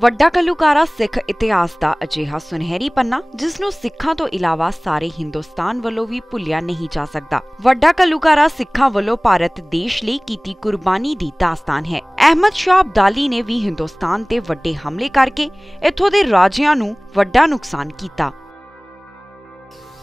ਵੱਡਾ ਘੱਲੂਘਾਰਾ ਸਿੱਖ ਇਤਿਹਾਸ ਦਾ ਅਜਿਹਾ ਸੁਨਹਿਰੀ ਪੰਨਾ ਜਿਸ ਨੂੰ ਸਿੱਖਾਂ ਤੋਂ ਇਲਾਵਾ ਸਾਰੇ ਹਿੰਦੁਸਤਾਨ ਵੱਲੋਂ ਵੀ ਭੁੱਲਿਆ ਨਹੀਂ ਜਾ ਸਕਦਾ। ਵੱਡਾ ਘੱਲੂਘਾਰਾ ਸਿੱਖਾਂ ਵੱਲੋਂ ਭਾਰਤ ਦੇਸ਼ ਲਈ ਕੀਤੀ ਕੁਰਬਾਨੀ ਦੀ ਦਾਸਤਾਨ ਹੈ। ਅਹਿਮਦ ਸ਼ਾਹ ਅਬਦਾਲੀ ਨੇ ਵੀ ਹਿੰਦੁਸਤਾਨ ਤੇ ਵੱਡੇ ਹਮਲੇ ਕਰਕੇ ਇੱਥੋਂ ਦੇ ਰਾਜਿਆਂ ਨੂੰ ਵੱਡਾ ਨੁਕਸਾਨ ਕੀਤਾ।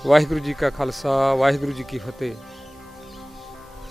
ਵਾਹਿਗੁਰੂ ਜੀ ਕਾ ਖਾਲਸਾ, ਵਾਹਿਗੁਰੂ ਜੀ ਕੀ ਫਤਿਹ।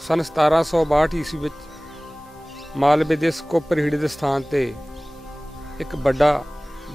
ਸਨ 1762 ਈਸਵੀ ਵਿੱਚ ਮਾਲਵੇ ਦੇ ਸਕੋਪਰਹੀੜੇ ਦੇ ਸਥਾਨ ਤੇ ਇੱਕ ਵੱਡਾ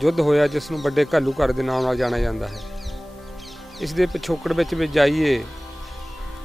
ਯੁੱਧ ਹੋਇਆ ਜਿਸ ਨੂੰ ਵੱਡੇ ਘੱਲੂ ਘਰ ਦੇ ਨਾਮ ਨਾਲ ਜਾਣਿਆ ਜਾਂਦਾ ਹੈ। ਇਸ ਦੇ ਪਿਛੋਕੜ ਵਿੱਚ ਵੀ ਜਾਈਏ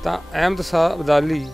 ਤਾਂ ਅਹਿਮਦ ਸ਼ਾਹ ਅਬਦਾਲੀ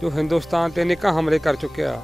ਜੋ ਹਿੰਦੁਸਤਾਨ ਤੇ ਅਨੇਕਾਂ ਹਮਲੇ ਕਰ ਚੁੱਕਿਆ,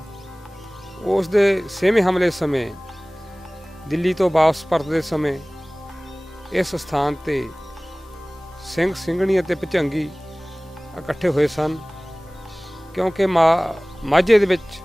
ਉਸ ਦੇ ਛੇਵੇਂ ਹਮਲੇ ਸਮੇਂ, ਦਿੱਲੀ ਤੋਂ ਵਾਪਸ ਪਰਤਦੇ ਸਮੇਂ ਇਸ ਸਥਾਨ ਤੇ ਸਿੰਘ ਸਿੰਘਣੀ ਅਤੇ ਭਚੰਗੀ ਇਕੱਠੇ ਹੋਏ ਸਨ ਕਿਉਂਕਿ ਮਾ- ਮਾਝੇ ਦੇ ਵਿੱਚ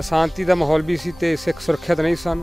ਅਸ਼ਾਂਤੀ ਦਾ ਮਾਹੌਲ ਵੀ ਸੀ ਤੇ ਸਿੱਖ ਸੁਰੱਖਿਅਤ ਨਹੀਂ ਸਨ।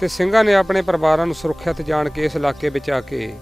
ਤੇ ਸਿੰਘਾਂ ਨੇ ਆਪਣੇ ਪਰਿਵਾਰਾਂ ਨੂੰ ਸੁਰੱਖਿਅਤ ਜਾਣ ਕੇ ਇਸ ਇਲਾਕੇ ਵਿੱਚ ਆ ਕੇ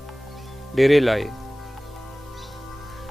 ਡੇਰੇ ਲਾਏ।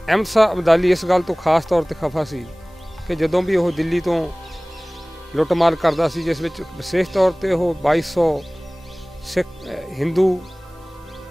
ਅਹਿਮਦ ਸ਼ਾਹ ਅਬਦਾਲੀ ਇਸ ਗੱਲ ਤੋਂ ਖਾਸ ਤੌਰ ਤੇ ਖਫਾ ਸੀ ਕਿ ਜਦੋਂ ਵੀ ਉਹ ਦਿੱਲੀ ਤੋਂ ਲੁੱਟਮਾਰ ਕਰਦਾ ਸੀ, ਜਿਸ ਵਿੱਚ ਵਿਸ਼ੇਸ਼ ਤੌਰ ਤੇ ਉਹ 2200 ਸਿੱਖ ਹਿੰਦੂ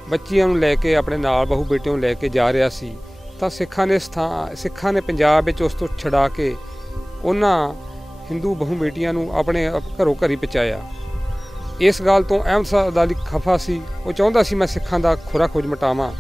ਬੱਚੀਆਂ ਨੂੰ ਲੈ ਕੇ ਆਪਣੇ ਨਾਲ ਬਹੂ ਬੇਟੇ ਨੂੰ ਲੈ ਕੇ ਜਾ ਰਿਹਾ ਸੀ, ਤਾਂ ਸਿੱਖਾਂ ਨੇ ਸਥਾਨ ਸਿੱਖਾਂ ਨੇ ਪੰਜਾਬ ਵਿੱਚ ਉਸ ਤੋਂ ਛਡਾ ਕੇ ਉਹਨਾਂ ਹਿੰਦੂ ਬਹੂ ਬੇਟੀਆਂ ਨੂੰ ਆਪਣੇ ਘਰੋਂ ਘਰੀ ਪਹੁੰਚਾਇਆ। ਇਸ ਗੱਲ ਤੋਂ ਅਹਿਮਦ ਸ਼ਾਹ ਅਬਦਾਲੀ ਖਫਾ ਸੀ। ਉਹ ਚਾਹੁੰਦਾ ਸੀ ਮੈਂ ਸਿੱਖਾਂ ਦਾ ਖੁਰਾ ਖੋਜ ਮਟਾਵਾਂ,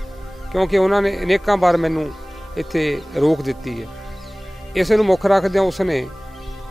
ਕਿਉਂਕਿ ਉਹਨਾਂ ਨੇ ਅਨੇਕਾਂ ਵਾਰ ਮੈਨੂੰ ਇੱਥੇ ਰੋਕ ਦਿੱਤੀ ਹੈ। ਇਸ ਨੂੰ ਮੁੱਖ ਰੱਖਦਿਆਂ ਉਸਨੇ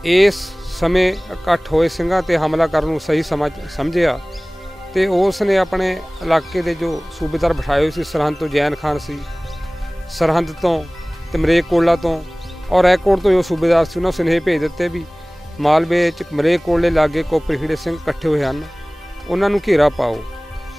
ਇਸ ਸਮੇਂ ਇਕੱਠ ਹੋਏ ਸਿੰਘਾਂ ਤੇ ਹਮਲਾ ਕਰਨ ਨੂੰ ਸਹੀ ਸਮਝ ਸਮਝਿਆ ਤੇ ਉਸ ਨੇ ਆਪਣੇ ਇਲਾਕੇ ਦੇ ਜੋ ਸੂਬੇਦਾਰ ਬਿਠਾਏ ਹੋਏ ਸੀ, ਸਰਹੰਦ ਤੋਂ ਜੈਨ ਖਾਨ ਸੀ, ਸਰਹੰਦ ਤੋਂ ਤੇ ਮਰੇਕੋਲਾ ਤੋਂ ਔਰ ਐਕੋਟ ਤੋਂ ਜੋ ਸੂਬੇਦਾਰ ਸੀ, ਉਹਨਾਂ ਨੂੰ ਸੁਨੇਹੇ ਭੇਜ ਦਿੱਤੇ ਵੀ ਮਾਲਵੇ ਚ ਮਰੇਕੋਲੇ ਲਾਗੇ ਕੋਪਰਹੀੜੇ ਸਿੰਘ ਇਕੱਠੇ ਹੋਏ ਹਨ। ਉਹਨਾਂ ਨੂੰ ਘੇਰਾ ਪਾਓ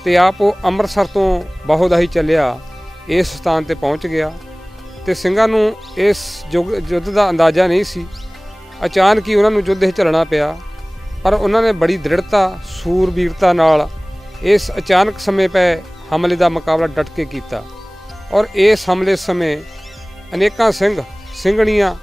ਤੇ ਆਪ ਉਹ ਅੰਮ੍ਰਿਤਸਰ ਤੋਂ ਬਾਹੋਦਾਹੀ ਚੱਲਿਆ, ਇਸ ਸਥਾਨ ਤੇ ਪਹੁੰਚ ਗਿਆ ਤੇ ਸਿੰਘਾਂ ਨੂੰ ਇਸ ਯੁੱਗ- ਯੁੱਧ ਦਾ ਅੰਦਾਜ਼ਾ ਨਹੀਂ ਸੀ। ਅਚਾਨਕ ਹੀ ਉਹਨਾਂ ਨੂੰ ਯੁੱਧ ਵਿੱਚ ਝੱਲਣਾ ਪਿਆ, ਪਰ ਉਹਨਾਂ ਨੇ ਬੜੀ ਦ੍ਰਿੜਤਾ, ਸੂਰਬੀਰਤਾ ਨਾਲ ਇਸ ਅਚਾਨਕ ਸਮੇਂ ਪੈ ਹਮਲੇ ਦਾ ਮੁਕਾਬਲਾ ਡਟ ਕੇ ਕੀਤਾ ਔਰ ਇਸ ਹਮਲੇ ਸਮੇਂ ਅਨੇਕਾਂ ਸਿੰਘ, ਸਿੰਘਣੀਆਂ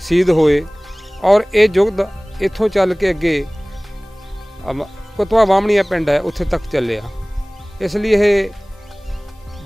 ਸ਼ਹੀਦ ਹੋਏ ਔਰ ਇਹ ਯੁੱਧ ਇੱਥੋਂ ਚੱਲ ਕੇ ਅੱਗੇ ਕੁਤਵਾ ਬਾਮਣੀਆ ਪਿੰਡ ਹੈ, ਉੱਥੇ ਤੱਕ ਚੱਲਿਆ। ਇਸ ਲਈ ਇਹ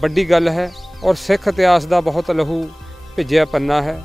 ਵੱਡੀ ਗੱਲ ਹੈ ਔਰ ਸਿੱਖ ਇਤਿਹਾਸ ਦਾ ਬਹੁਤ ਲਹੂ ਭਿੱਜਿਆ ਪੰਨਾ ਹੈ।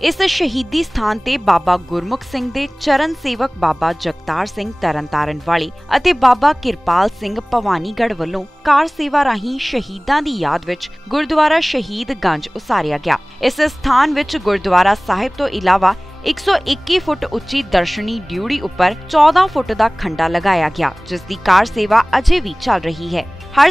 ਇਸ ਸ਼ਹੀਦੀ ਸਥਾਨ ਤੇ ਬਾਬਾ ਗੁਰਮੁਖ ਸਿੰਘ ਦੇ ਚਰਨ ਸੇਵਕ ਬਾਬਾ ਜਗਤਾਰ ਸਿੰਘ ਤਰਨਤਾਰਨ ਵਾਲੇ ਅਤੇ ਬਾਬਾ ਕਿਰਪਾਲ ਸਿੰਘ ਭਵਾਨੀਗੜ ਵੱਲੋਂ ਕਾਰ ਸੇਵਾ ਰਾਹੀਂ ਸ਼ਹੀਦਾਂ ਦੀ ਯਾਦ ਵਿੱਚ ਗੁਰਦੁਆਰਾ ਸ਼ਹੀਦ ਗੰਜ ਉਸਾਰਿਆ ਗਿਆ। ਇਸ ਸਥਾਨ ਵਿੱਚ ਗੁਰਦੁਆਰਾ ਸਾਹਿਬ ਤੋਂ ਇਲਾਵਾ 121 ਫੁੱਟ ਉੱਚੀ ਦਰਸ਼ਨੀ ਡਿਊੜੀ ਉੱਪਰ 14 ਫੁੱਟ ਦਾ ਖੰਡਾ ਲਗਾਇਆ ਗਿਆ, ਜਿਸ ਦੀ ਕਾਰ ਸੇਵਾ ਅਜੇ ਵੀ ਚੱਲ ਰਹੀ ਹੈ। ਹਰ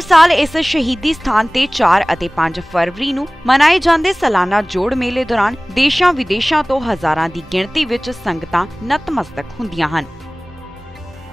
ਸਾਲ ਇਸ ਸ਼ਹੀਦੀ ਸਥਾਨ ਤੇ 4 ਅਤੇ 5 ਫਰਵਰੀ ਨੂੰ ਮਨਾਏ ਜਾਂਦੇ ਸਾਲਾਨਾ ਜੋੜ ਮੇਲੇ ਦੌਰਾਨ ਦੇਸ਼ਾਂ ਵਿਦੇਸ਼ਾਂ ਤੋਂ ਹਜ਼ਾਰਾਂ ਦੀ ਗਿਣਤੀ ਵਿੱਚ ਸੰਗਤਾਂ ਨਤਮਸਤਕ ਹੁੰਦੀਆਂ ਹਨ।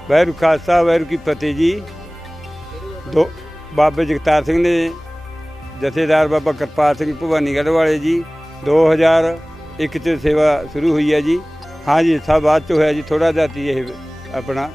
ਵਾਹਿਗੁਰੂ ਖਾਲਸਾ, ਵਾਹਿਗੁਰੂ ਕੀ ਫਤਿਹ ਜੀ। ਦੋ, ਬਾਬੇ ਜਗਤਾਰ ਸਿੰਘ ਨੇ ਜਥੇਦਾਰ ਬਾਬਾ ਕਿਰਪਾਲ ਸਿੰਘ ਭਵਾਨੀਗੜ੍ਹ ਵਾਲੇ ਜੀ ਇੱਕ ਚ ਸੇਵਾ ਸ਼ੁਰੂ ਹੋਈ ਹੈ ਜੀ। ਹਾਂ ਜੀ ਸਭ ਬਾਅਦ ਚ ਹੋਇਆ ਜੀ ਥੋੜਾ ਜਿਹਾ ਤੀ ਇਹ ਆਪਣਾ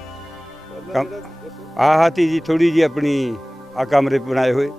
ਕੰਮ। ਆਹ ਤੀ ਜੀ ਥੋੜੀ ਜੀ ਆਪਣੀ ਆ ਕਮਰੇ ਬਣਾਏ ਹੋਏ।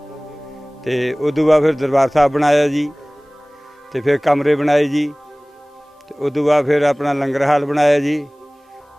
ਤੇ ਉਦੋਂ ਬਾਅਦ ਫਿਰ ਦਰਬਾਰ ਸਾਹਿਬ ਬਣਾਇਆ ਜੀ ਤੇ ਫਿਰ ਕਮਰੇ ਬਣਾਏ ਜੀ ਤੇ ਉਦੋਂ ਬਾਅਦ ਫਿਰ ਆਪਣਾ ਲੰਗਰ ਹਾਲ ਬਣਾਇਆ ਜੀ।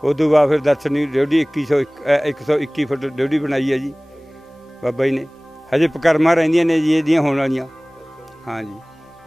ਉਦੋਂ ਬਾਅਦ ਫਿਰ ਦਰਸ਼ਨੀ ਡਿਊਟੀ 2100 ਅ, 121 ਫੁੱਟ ਡਿਊਟੀ ਬਣਾਈ ਹੈ ਜੀ ਬਾਬਾ ਜੀ ਨੇ। ਹਜੇ ਪਕਰਮਾ ਰਹਿੰਦੀਆਂ ਨੇ ਜੀ ਇਹਦੀਆਂ ਹੋਣ ਵਾਲੀਆਂ। ਹਾਂ ਜੀ।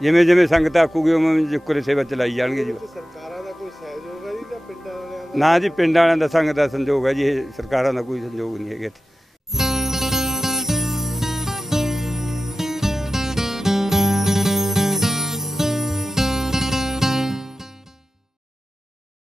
ਜਿਵੇਂ ਜਿਵੇਂ ਸੰਗਤ ਆਖੂਗੀ ਉਵੇਂ ਜੁਕਰੇ ਸੇਵਾ ਚਲਾਈ ਜਾਣਗੇ ਜੀ। ਸਰਕਾਰਾਂ ਦਾ ਕੋਈ ਸਹਿਯੋਗ ਹੈ ਜੀ ਜਾਂ ਪਿੰਡਾਂ ਵਾਲਿਆਂ ਦਾ? ਨਾ ਜੀ ਪਿੰਡ ਵਾਲਿਆਂ ਦਾ ਸੰਗਤ ਦਾ ਸੰਯੋਗ ਹੈ ਜੀ ਇਹ ਸਰਕਾਰਾਂ ਦਾ ਕੋਈ ਸੰਯੋਗ ਨਹੀਂ ਹੈਗਾ ਇੱਥੇ।